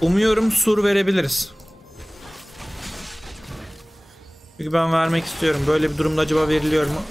Umuyorum sur verebiliriz. Çünkü ben vermek istiyorum. Böyle bir durumda acaba veriliyor mu?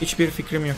Hiçbir fikrim yok.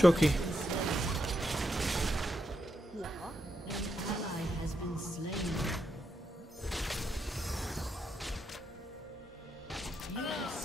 Çok iyi.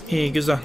İyi güzel.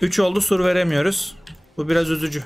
3 oldu sur veremiyoruz. Bu biraz üzücü.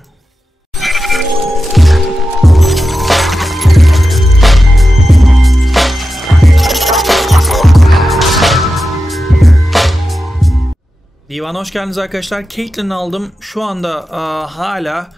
Divan hoş geldiniz arkadaşlar. Caitlyn aldım. Şu anda aa, hala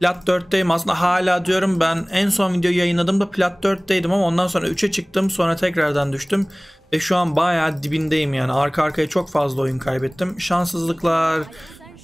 Plat 4'teyim. Aslında hala diyorum ben en son videoyu yayınladığımda Plat 4'teydim ama ondan sonra 3'e çıktım. Sonra tekrardan düştüm. Ve şu an bayağı dibindeyim yani. Arka arkaya çok fazla oyun kaybettim. Şanssızlıklar,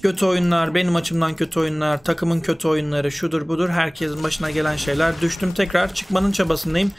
Kötü oyunlar, benim açımdan kötü oyunlar, takımın kötü oyunları, şudur budur herkesin başına gelen şeyler. Düştüm tekrar çıkmanın çabasındayım.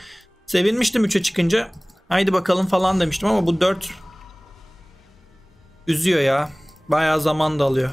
Sevinmiştim 3'e çıkınca. Haydi bakalım falan demiştim ama bu 4 üzüyor ya. Bayağı zaman da alıyor.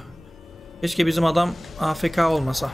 Keşke bizim adam AFK olmasa.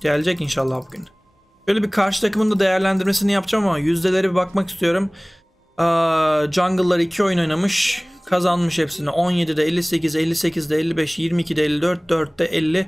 Gelecek inşallah bugün. Böyle bir karşı takımın da değerlendirmesini yapacağım ama yüzdelere bir bakmak istiyorum. Ee, jungle'lar 2 oyun oynamış. Kazanmış hepsini. 17'de 58, 58'de 55, 22'de 54, 4'te 50.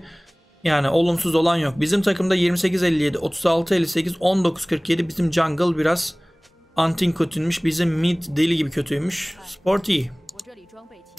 Yani olumsuz olan yok. Bizim takımda 28 57, 36 58, 19 47. Bizim jungle biraz antin kötüymüş. Bizim mid deli gibi kötüymüş. Sport iyi.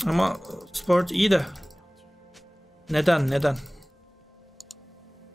Ama sport iyi de neden neden?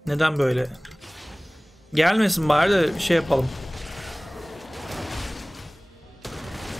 Neden böyle? Gelmesin bari de şey yapalım.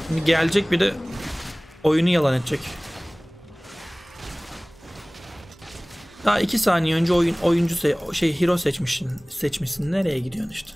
Şimdi gelecek bir de Oyunu yalan edecek. Daha iki saniye önce oyun oyuncu se şey hero seçmişsin. Seçmişsin. Nereye gidiyorsun işte?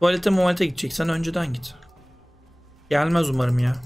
Tuvalete muvalete gideceksen önceden git. Gelmez umarım ya.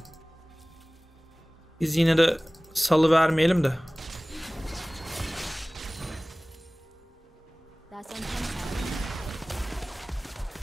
Biz yine de salı vermeyelim de.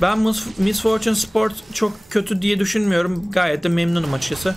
Ben Miss Fortune Sport çok kötü diye düşünmüyorum. Gayet de memnunum açıkçası.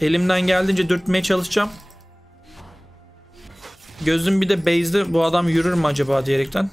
Elimden geldiğince dürtmeye çalışacağım. Gözüm bir de base'de bu adam yürür mü acaba diyerekten.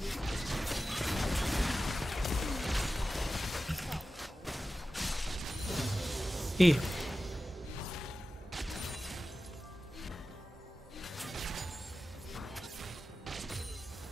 İyi.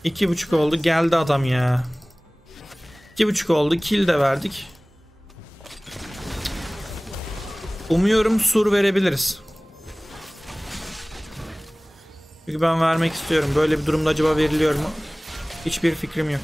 İki buçuk oldu. Geldi adam ya. İki buçuk oldu. Kill de verdik. Umuyorum sur verebiliriz. Çünkü ben vermek istiyorum. Böyle bir durumda acaba veriliyor mu? Hiçbir fikrim yok.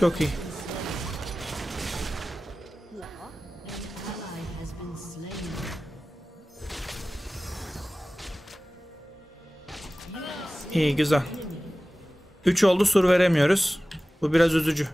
Çok iyi. İyi güzel. 3 oldu sur veremiyoruz. Bu biraz üzücü.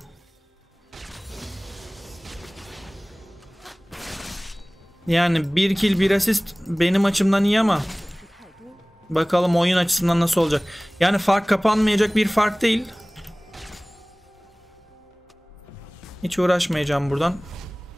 Yani bir kill bir asist benim açımdan iyi ama bakalım oyun açısından nasıl olacak. Yani fark kapanmayacak bir fark değil. Hiç uğraşmayacağım buradan.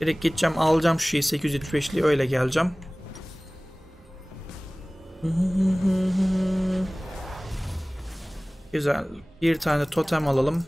Direkt gideceğim alacağım şu şeyi 875'liği öyle geleceğim. Güzel. Bir tane totem alalım.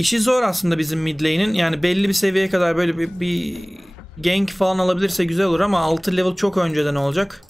İşi zor aslında bizim mid lane'in. Yani belli bir seviyeye kadar böyle bir, bir gank falan alabilirse güzel olur ama 6 level çok önceden olacak.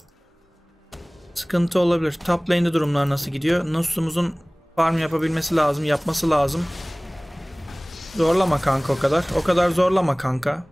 Sıkıntı olabilir. Top lane'de durumlar nasıl gidiyor? Nasus'umuzun farm yapabilmesi lazım, yapması lazım. Zorlama kanka o kadar. O kadar zorlama kanka.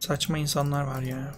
Saçma insanlar var ya.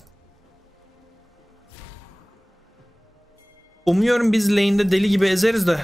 Umuyorum biz lane'de deli gibi ezeriz de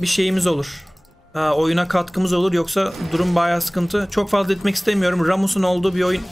bir şeyimiz olur. Ha, oyuna katkımız olur yoksa durum bayağı sıkıntı. Çok fazla etmek istemiyorum. Ramus'un olduğu bir oyun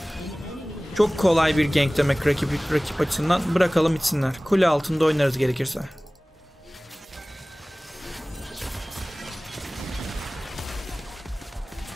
çok kolay bir gank demek rakip, rakip açısından. Bırakalım itsinler. Kule altında oynarız gerekirse.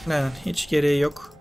Evet, hiç gereği yok.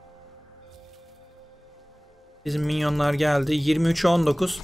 Bizim minyonlar geldi. 23'e 19.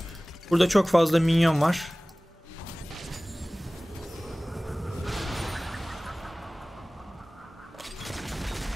Burada çok fazla minyon var.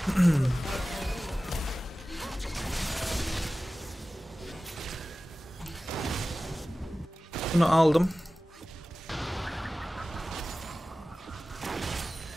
Bunu aldım.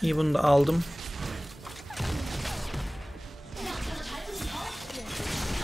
İyi bunu da aldım.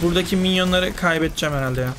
Buradaki minyonları kaybedeceğim herhalde ya.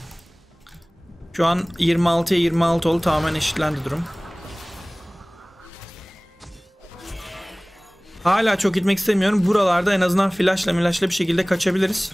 Şu an 26'ya 26 oldu. Tamamen eşitlendi durum. Hala çok gitmek istemiyorum. Buralarda en azından flashla milashla bir şekilde kaçabiliriz.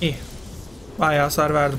İyi. Bayağı hasar verdim.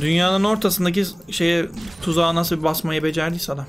Dünyanın ortasındaki şeye tuzağa nasıl bir basmayı becerdiyse adam.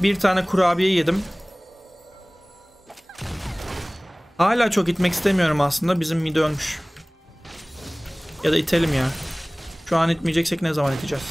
Bir tane kurabiye yedim. Hala çok itmek istemiyorum aslında. Bizim mid ölmüş. Ya da itelim ya. Şu an itmeyeceksek ne zaman iteceğiz?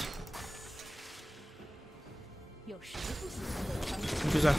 Güzel.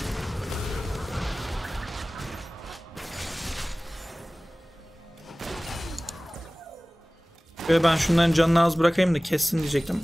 Ve ben şunların canını az bırakayım da kessin diyecektim.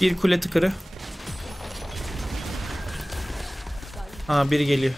Bir kule tıkırı. Ha biri geliyor.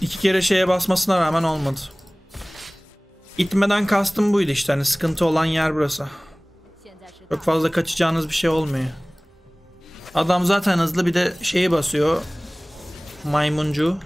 İki kere şeye basmasına rağmen olmadı. İtmeden kastım buydu işte hani sıkıntı olan yer burası. Çok fazla kaçacağınız bir şey olmuyor. Adam zaten hızlı bir de şeyi basıyor. Maymuncu.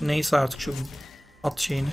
Neyse artık şu at şeyini.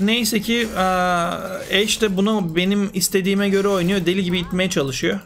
Neyse ki Ash de bunu benim istediğime göre oynuyor. Deli gibi itmeye çalışıyor.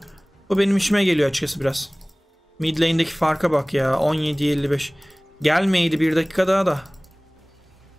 O benim işime geliyor açıkçası biraz. Mid lane'deki farka bak ya. 17.55. Gelmeydi bir dakika daha da.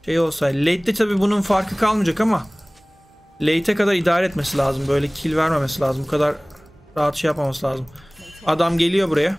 Şey olsa. Late'de tabi bunun farkı kalmayacak ama Late'e kadar idare etmesi lazım. Böyle kill vermemesi lazım. Bu kadar rahat şey yapmaması lazım. Adam geliyor buraya.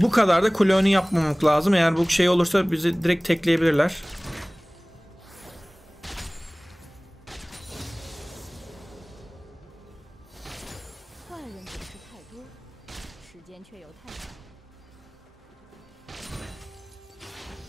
Bu kadar da kloni yapmamak lazım. Eğer bu şey olursa bizi direkt tekleyebilirler.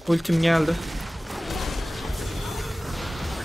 Ultim geldi.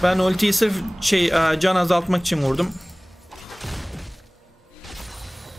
Ben ultiyi sırf şey e, can azaltmak için vurdum.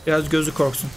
Biraz gözü korksun.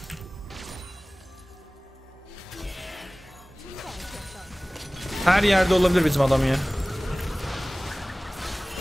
Her yerde olabilir bizim adam ya.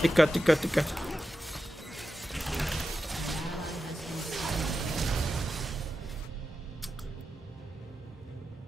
Dikkat dikkat dikkat.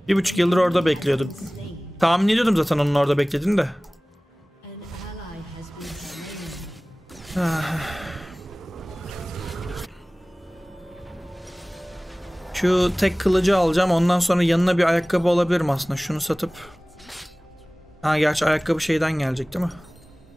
Bir buçuk yıldır orada bekliyordu. Tahmin ediyordum zaten onun orada beklediğini de. Şu tek kılıcı alacağım. Ondan sonra yanına bir ayakkabı alabilirim aslında. Şunu satıp. Ha gerçi ayakkabı şeyden gelecek değil mi?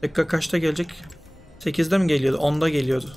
Dakika kaçta gelecek? 8'de mi geliyordu? 10'da geliyordu.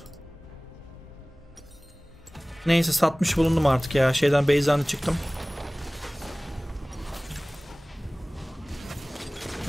Neyse satmış bulundum artık ya. Şeyden Beyzan'da çıktım.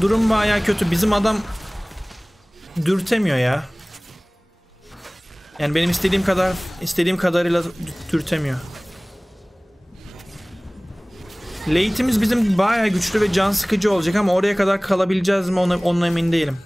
Durum bayağı kötü. Bizim adam dürtemiyor ya. Yani benim istediğim kadar istediğim kadarıyla dürtemiyor. Late'imiz bizim bayağı güçlü ve can sıkıcı olacak ama oraya kadar kalabileceğiz mi ona, onunla emin değilim.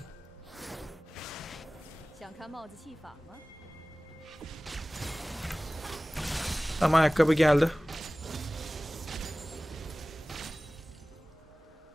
Tam ayakkabı geldi.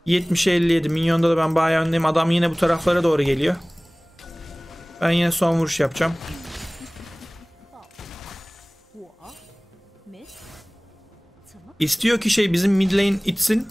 70-57 minyonda da ben bayağı öndeyim. Adam yine bu taraflara doğru geliyor. Ben yine son vuruş yapacağım. İstiyor ki şey bizim mid lane itsin.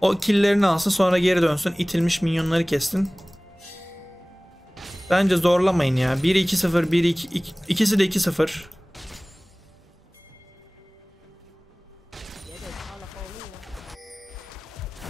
O killerini alsın sonra geri dönsün. itilmiş minyonları kessin. Bence zorlamayın ya. 1-2-0, 1-2, ikisi de 2-0.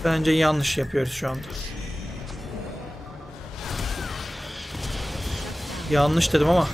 Bence yanlış yapıyoruz şu anda. Yanlış dedim ama.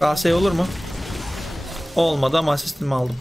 KS olur mu? Olmadı ama asistimi aldım.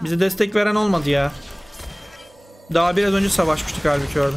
Bize destek veren olmadı ya. Daha biraz önce savaşmıştık halbuki orada.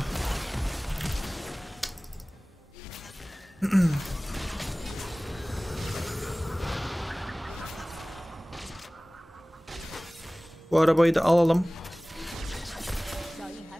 Bu arabayı da alalım.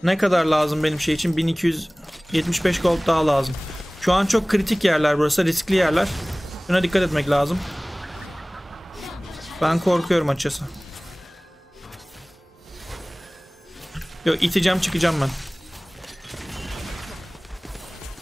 Ne kadar lazım benim şey için? 1275 gold daha lazım. Şu an çok kritik yerler burası. Riskli yerler. Buna dikkat etmek lazım. Ben korkuyorum açıkçası. Yok iteceğim çıkacağım ben.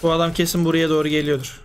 Bu adam kesin buraya doğru geliyordur.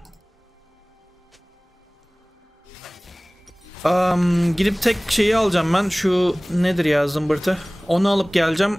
Am, gidip tek şeyi alacağım ben. Şu nedir ya zımbırtı. Onu alıp geleceğim.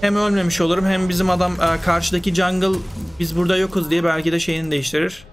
Hem ölmemiş olurum hem bizim adam e, karşıdaki jungle biz burada yokuz diye belki de şeyini değiştirir.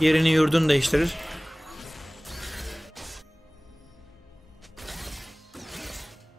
Yerini yurdunu değiştirir.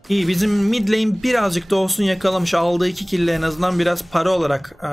İyi bizim mid lane birazcık da olsun yakalamış. Aldığı 2 kill en azından biraz para olarak e,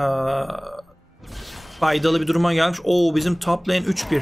faydalı bir duruma gelmiş. Oo bizim top lane 3-1.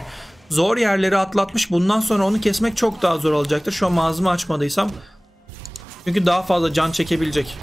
Zor yerleri atlatmış. Bundan sonra onu kesmek çok daha zor olacaktır. Şu an mağazımı açmadıysam. Çünkü daha fazla can çekebilecek.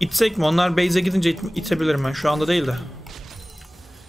İtsek mi? Onlar base'e gidince it- itebilirim ben. Şu anda değil de.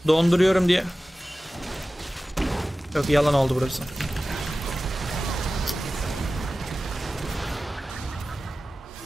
Donduruyorum diye. Yok yalan oldu burası.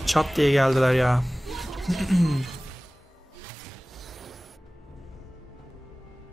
Çat diye geldiler ya.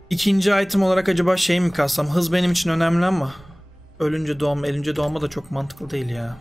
İkinci item olarak acaba şey mi kalsam? Hız benim için önemli ama ölünce doğma, elince doğma da çok mantıklı değil ya.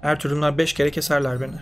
Her türlü bunlar 5 kere keserler beni.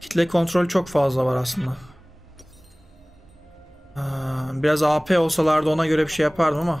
Kitle kontrol çok fazla var aslında. Biraz AP olsalardı ona göre bir şey yapardım ama.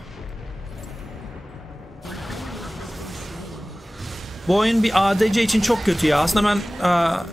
Bu oyun bir ADC için çok kötü ya. Aslında ben aa,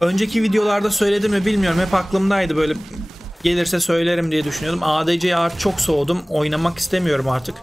önceki videolarda söyledim mi bilmiyorum. Hep aklımdaydı böyle gelirse söylerim diye düşünüyordum. ADC'ye artık çok soğudum. Oynamak istemiyorum artık.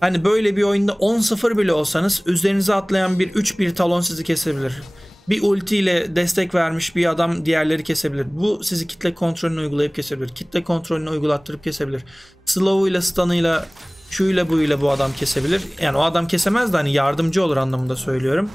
Hani böyle bir oyunda 10-0 bile olsanız üzerinize atlayan bir 3-1 talon sizi kesebilir. Bir ulti ile destek vermiş bir adam diğerleri kesebilir. Bu sizi kitle kontrolünü uygulayıp kesebilir. Kitle kontrolünü uygulattırıp kesebilir. Slow'uyla, stun'ıyla, Şuyla buyla bu adam kesebilir. Yani o adam kesemez de hani yardımcı olur anlamında söylüyorum.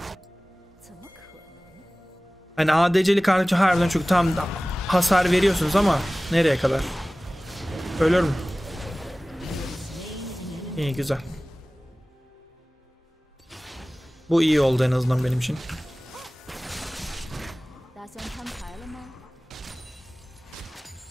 Hani ADC'li kardeşi harbiden çok tam hasar veriyorsunuz ama nereye kadar? Ölür mü? İyi güzel. Bu iyi oldu en azından benim için.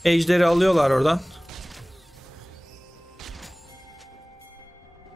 Ejderi alıyorlar oradan.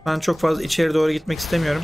Ben çok fazla içeri doğru gitmek istemiyorum.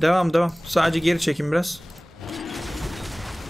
Devam devam. Sadece geri çekin biraz.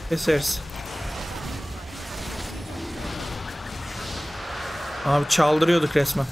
Keseriz. Abi çaldırıyorduk resmen.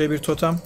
Şuraya bir totem.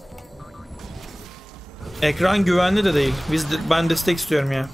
Ekran güvenli de değil. Biz de- ben destek istiyorum ya.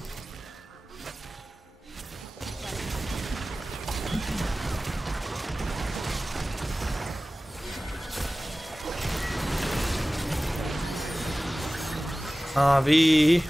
Abi.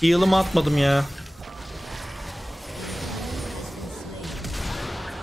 Heal'ımı atmadım ya.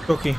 Çok iyi.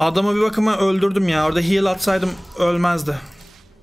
Adamı bir bakıma öldürdüm ya. Orada heal atsaydım ölmezdi.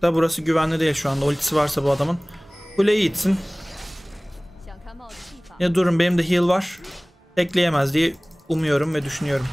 Da burası güvenli değil şu anda. Ultisi varsa bu adamın. Kuleyi itsin. Ya durun benim de heal var. Tekleyemez diye umuyorum ve düşünüyorum.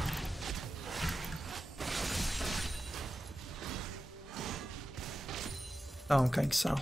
Tamam kanki sağ ol.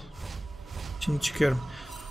Şimdi çıkıyorum.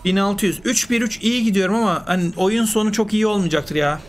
1600. 3-1-3 iyi gidiyorum ama hani oyun sonu çok iyi olmayacaktır ya.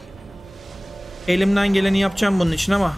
Elimden geleni yapacağım bunun için ama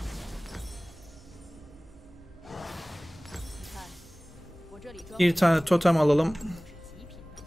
Bir tane totem alalım.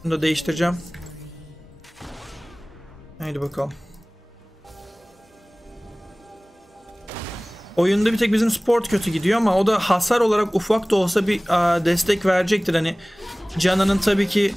Bunu da değiştireceğim. Haydi bakalım. Oyunda bir tek bizim sport kötü gidiyor ama o da hasar olarak ufak da olsa bir a, destek verecektir. Hani Canan'ın tabii ki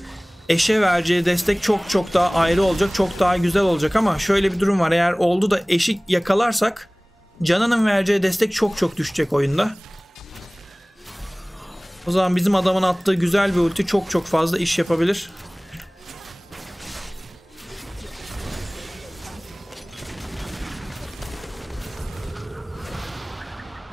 eşe vereceği destek çok çok daha ayrı olacak. Çok daha güzel olacak ama şöyle bir durum var. Eğer oldu da eşi yakalarsak Canan'ın vereceği destek çok çok düşecek oyunda. O zaman bizim adamın attığı güzel bir ulti çok çok fazla iş yapabilir.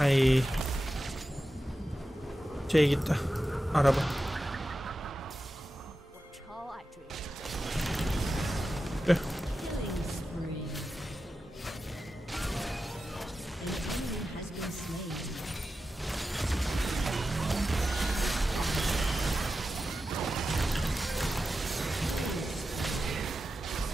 Ay. Şey gitti. Araba.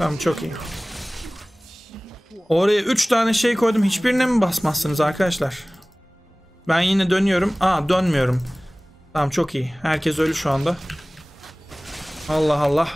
Tamam çok iyi. Oraya 3 tane şey koydum. Hiçbirine mi basmazsınız arkadaşlar? Ben yine dönüyorum. Aa dönmüyorum. Tamam çok iyi. Herkes ölü şu anda. Allah Allah.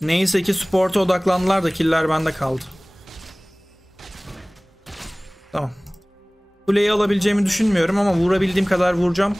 Neyse ki sporta odaklandılar da killer bende kaldı. Tamam. Kuleyi alabileceğimi düşünmüyorum ama vurabildiğim kadar vuracağım.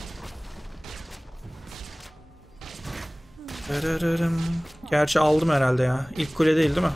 Dırırırım. Gerçi aldım herhalde ya. İlk kule değil değil mi?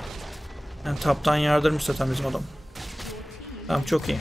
Yani taptan yardırmış zaten bizim adam. Tamam çok iyi.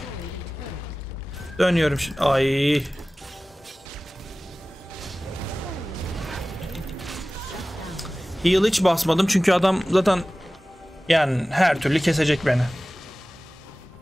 Dönüyorum şimdi. Ay. Heal hiç basmadım çünkü adam zaten yani her türlü kesecek beni.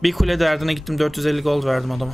Bir kule derdine gittim 450 gold verdim adama.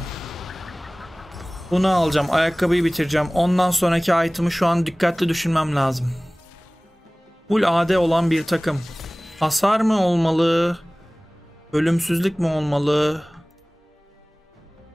Bunu alacağım. Ayakkabıyı bitireceğim. Ondan sonraki item'ı şu an dikkatli düşünmem lazım. Full AD olan bir takım. Hasar mı olmalı? Ölümsüzlük mü olmalı?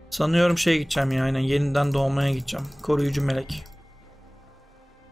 Sanıyorum şeye gideceğim ya aynen yeniden doğmaya gideceğim. Koruyucu melek.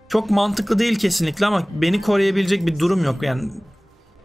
Çok mantıklı değil kesinlikle ama beni koruyabilecek bir durum yok yani.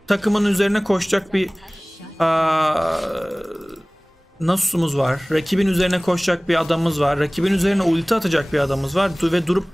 Takımın üzerine koşacak bir aa, Nasus'umuz var. Rakibin üzerine koşacak bir adamımız var. Rakibin üzerine ulti atacak bir adamımız var. Ve durup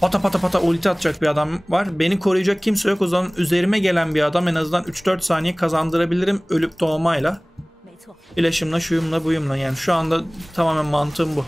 pata pata pata ulti atacak bir adam var. Beni koruyacak kimse yok. O zaman üzerime gelen bir adam en azından 3-4 saniye kazandırabilirim ölüp doğmayla. İlaçımla, şuyumla, buyumla. Yani şu anda tamamen mantığım bu.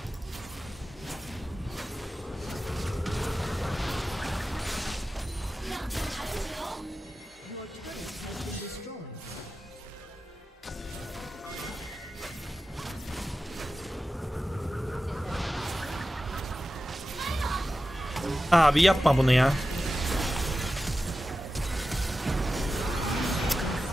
Abi yapma bunu ya.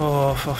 Of of.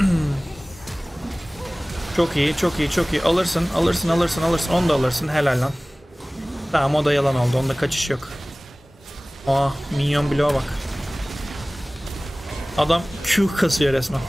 Çok iyi, çok iyi, çok iyi. Alırsın, alırsın, alırsın, alırsın. Onu da alırsın. Helal lan. Tamam o da yalan oldu. Onda kaçış yok. Aa, minyon bloğa bak. Adam Q kasıyor resmen.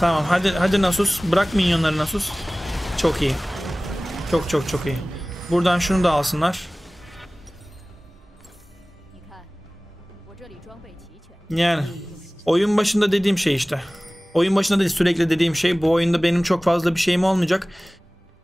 Tamam hadi hadi Nasus. Bırak minyonları Nasus. Çok iyi. Çok çok çok iyi. Buradan şunu da alsınlar. Yani oyun başında dediğim şey işte. Oyun başında da sürekli dediğim şey bu oyunda benim çok fazla bir şeyim olmayacak.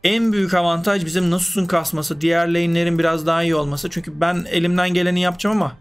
En büyük avantaj bizim Nasus'un kasması, diğer lane'lerin biraz daha iyi olması. Çünkü ben elimden geleni yapacağım ama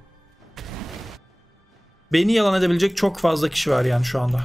beni yalan edebilecek çok fazla kişi var yani şu anda.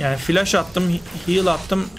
Yani flash attım, heal attım.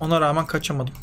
Ona rağmen kaçamadım.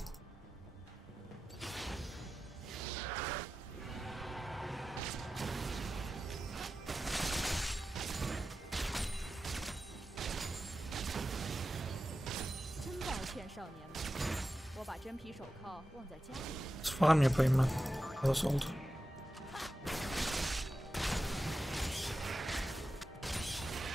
Farm yapayım ben. Nasıl oldu?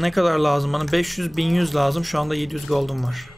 Ne kadar lazım bana? 500 1100 lazım. Şu anda 700 gold'um var.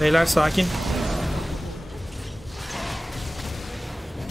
Beyler sakin.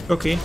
Çok iyi.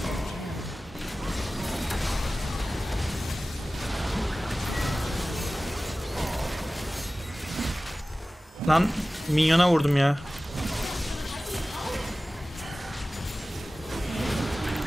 Lan minyona vurdum ya.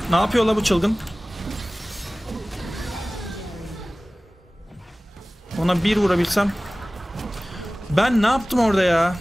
Ne yapıyor la bu çılgın? Ona bir vurabilsem. Ben ne yaptım orada ya?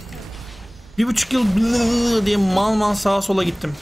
Bir buçuk yıl diye mal mal sağa sola gittim.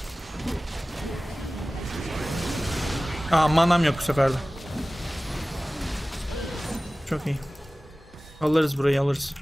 Aa manam yok bu sefer de. Çok iyi. Alırız burayı alırız.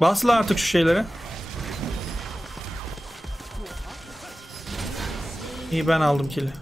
Basla artık şu şeylere. İyi ben aldım kill'i.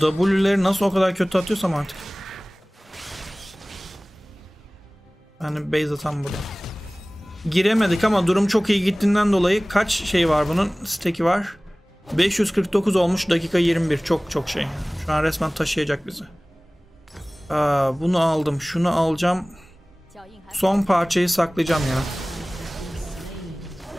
W'leri nasıl o kadar kötü atıyorsam artık. Yani base atan burada. Giremedik ama durum çok iyi gittiğinden dolayı kaç şey var bunun? Stack'i var. 549 olmuş dakika 21. Çok çok şey. Şu an resmen taşıyacak bizi. Aa, bunu aldım. Şunu alacağım. Son parçayı saklayacağım ya.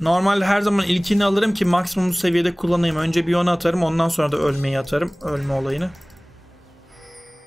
Normal her zaman ilkini alırım ki maksimum seviyede kullanayım. Önce bir onu atarım ondan sonra da ölmeyi atarım. Ölme olayını.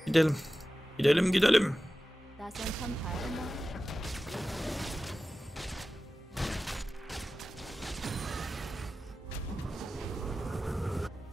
Gidelim. Gidelim gidelim.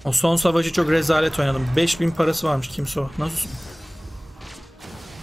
O son savaşı çok rezalet oynadım. 5000 parası varmış kimse o. Nasıl?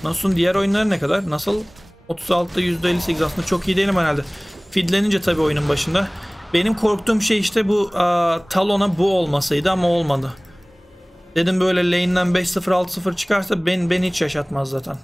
Nasus'un diğer oyunları ne kadar? Nasıl? 36'da %58 aslında çok iyi değilim herhalde. Fidlenince tabii oyunun başında. Benim korktuğum şey işte bu a, Talon'a bu olmasaydı ama olmadı. Dedim böyle lane'den 5-0 6-0 çıkarsa ben beni hiç yaşatmaz zaten.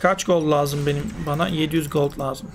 Kaç gold lazım benim bana? 700 gold lazım.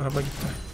Araba gitti.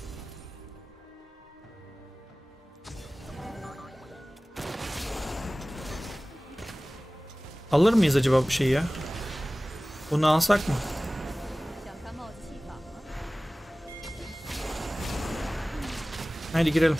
Alır mıyız acaba bu şeyi ya? Bunu alsak mı? Haydi girelim.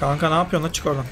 Kanka ne yapıyorsun? Çık oradan.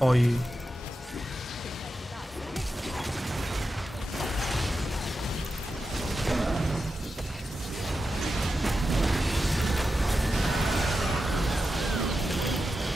Oy.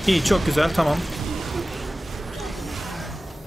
İyi çok güzel tamam.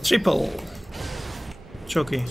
Triple. Çok iyi.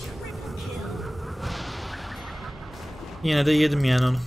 Yine de yedim yani onu.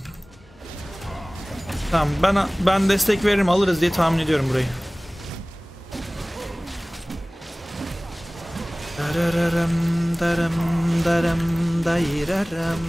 Tamam ben ben destek veririm alırız diye tahmin ediyorum burayı. Darararam, daram, daram, dayiraram.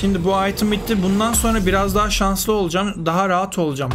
Şimdi bu item bitti. Bundan sonra biraz daha şanslı olacağım. Daha rahat olacağım.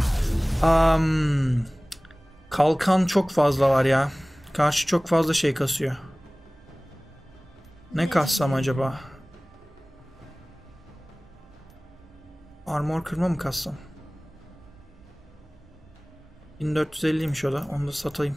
Um, kalkan çok fazla var ya. Karşı çok fazla şey kasıyor. Ne kassam acaba? Armor kırma mı kassam? 1450'ymiş o da. Onu da satayım.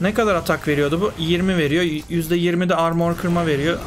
Ne kadar atak veriyordu bu? 20 veriyor. %20 de armor kırma veriyor.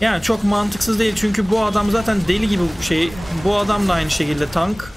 Yani çok mantıksız değil çünkü bu adam zaten deli gibi şey. Bu adam da aynı şekilde tank.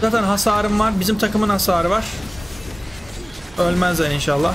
Zaten hasarım var. Bizim takımın hasarı var. Ölmezler inşallah.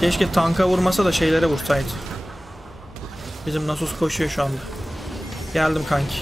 Keşke tanka vurmasa da şeylere vursaydı. Bizim Nasus koşuyor şu anda. Geldim kanki.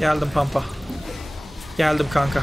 Geldim Pampa. Geldim kanka.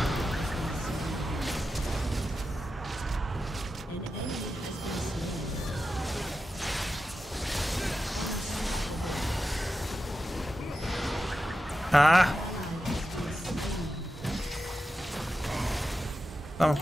Ha. Tamam.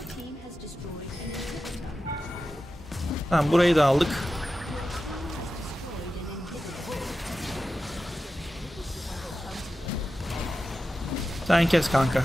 Tamam burayı da aldık. Sen kes kanka.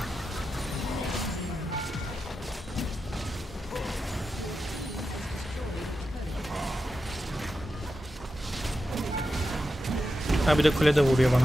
Ha bir de kule de vuruyor bana.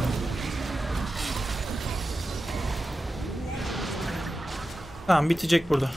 Tamam bitecek burada.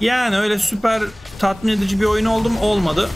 Yani öyle süper tatmin edici bir oyun oldu mu? Olmadı.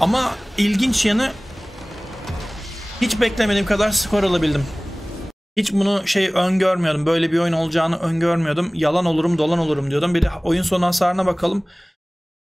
Ama ilginç yanı hiç beklemediğim kadar skor alabildim. Hiç bunu şey öngörmüyordum. Böyle bir oyun olacağını öngörmüyordum. Yalan olurum, dolan olurum diyordum. Bir de oyun sonu hasarına bakalım.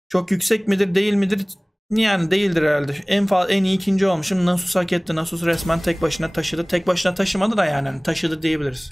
Çok yüksek midir, değil midir? Yani değildir herhalde. En fazla en iyi ikinci olmuşum. Nasus hak etti. Nasus resmen tek başına taşıdı. Tek başına taşımadı da yani hani taşıdı diyebiliriz.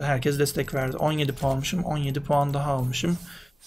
Herkes destek verdi. 17 puanmışım. 17 puan daha almışım.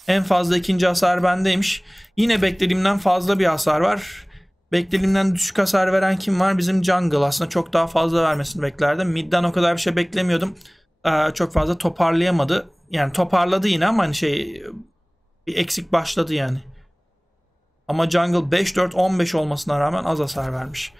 En fazla ikinci hasar bendeymiş. Yine beklediğimden fazla bir hasar var. Beklediğimden düşük hasar veren kim var? Bizim Jungle. Aslında çok daha fazla vermesini beklerdim. Mid'den o kadar bir şey beklemiyordum. Ee, çok fazla toparlayamadı. Yani toparladı yine ama hani şey bir eksik başladı yani. Ama Jungle 5-4-15 olmasına rağmen az hasar vermiş.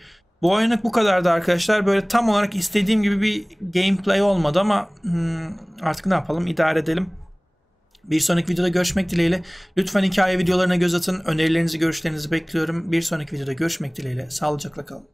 Bu oyunluk bu kadardı arkadaşlar. Böyle tam olarak istediğim gibi bir gameplay olmadı ama hmm, artık ne yapalım idare edelim. Bir sonraki videoda görüşmek dileğiyle. Lütfen hikaye videolarına göz atın. Önerilerinizi, görüşlerinizi bekliyorum. Bir sonraki videoda görüşmek dileğiyle. Sağlıcakla kalın.